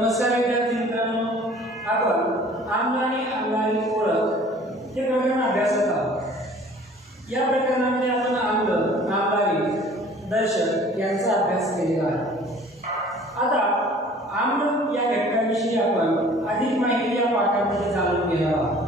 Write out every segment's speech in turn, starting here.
नमस्कार विद्यार्थी मित्रांनो. आपण आम्ल आणि आम्लाची ओळख हे प्रकरण अभ्यासत आहोत. या प्रकरणामध्ये आपण आम्ल नापारी दर्शक यांचा अभ्यास केलेला आहे. आता आम्ल या घटकाविषयी आपण अधिक माहिती या पाठामध्ये जाणून घेणार आहोत.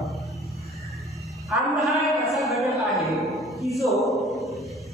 आम्ल हा एक असा घटक आहे की जो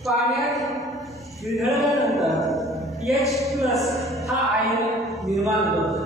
पाण्यात विरघळल्यानंतर एच प्लस हा आयन निर्माण करतो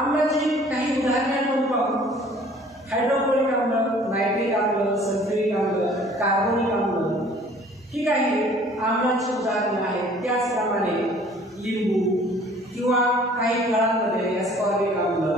आम्लाची काही उदाहरणे आपण पाहू हायड्रोक्लोरिक आम्ल नायट्रिक आम्ल सल्फ्युरिक आम्ल कार्बोनिक आम्ल ही काही आम्लाची उदाहरणं आहेत त्याचप्रमाणे लिंबू किंवा काही फळांमध्ये एस्कॉर्बिक आम्ल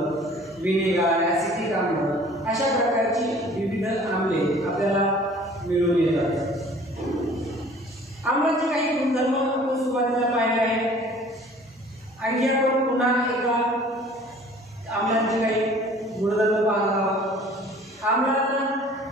विनेगार ॲसिटिक आम्ल अशा प्रकारची विविध आम्ले आपल्याला मिळून येतात आम्लाचे काही गुणधर्म आपण सुरुवातीला पाहिले आहेत आणखी आपण पुन्हा एका आम्लाचे काही गुणधर्म पाहणार आहोत आम्लाचा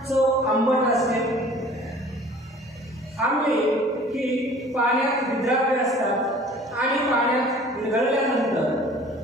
जो आंबट असते. आंबे ही पाण्यात विद्राव्य असतात आणि पाण्यात विरघळल्यानंतर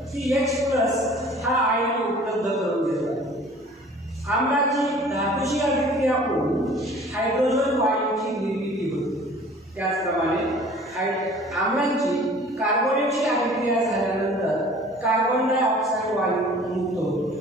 ती एच प्लस हा आयन उपलब्ध करून देतात आंब्याची धातूशी अभिक्रिया होऊन हायड्रोजन वायूची निर्मिती होते. त्याचप्रमाणे हाय आम्लांची कार्बोनेटची अभिक्रिया झाल्यानंतर कार्बन डायऑक्साईड वायू मुक्त होतो.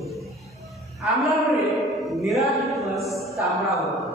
आंब्यामुळे निळा प्लस तांबडा होतो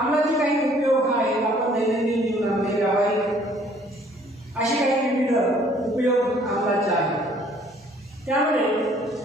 आम्लाचे काही उपयोग आहेत आपण दैनंदिन जीवनामध्ये व्यावहारिक असे काही विविध उपयोग आम्लाचे आहेत. त्यामुळे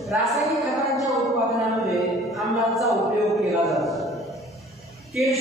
रासायनिक खतांच्या उत्पादनामध्ये आम्लाचा उपयोग केला जातो. तेल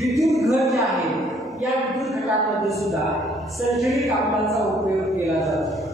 विद्युत घट जे आहे या विद्युत घटांमध्ये सुद्धा सल्फ्युरिक आम्लाचा उपयोग केला जातो.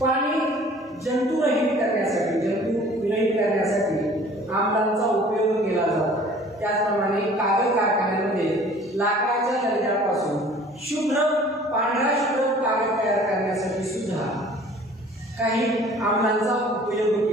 पाणी जंतुरहित करण्यासाठी जंतू विरहित करण्यासाठी आम्लांचा उपयोग केला जातो. त्याचप्रमाणे कागद कारखान्यामध्ये लाकडाच्या दर्जापासून शुभ्र पांढरा शुभ्र कागद तयार करण्यासाठी सुद्धा काही आम्लांचा उपयोग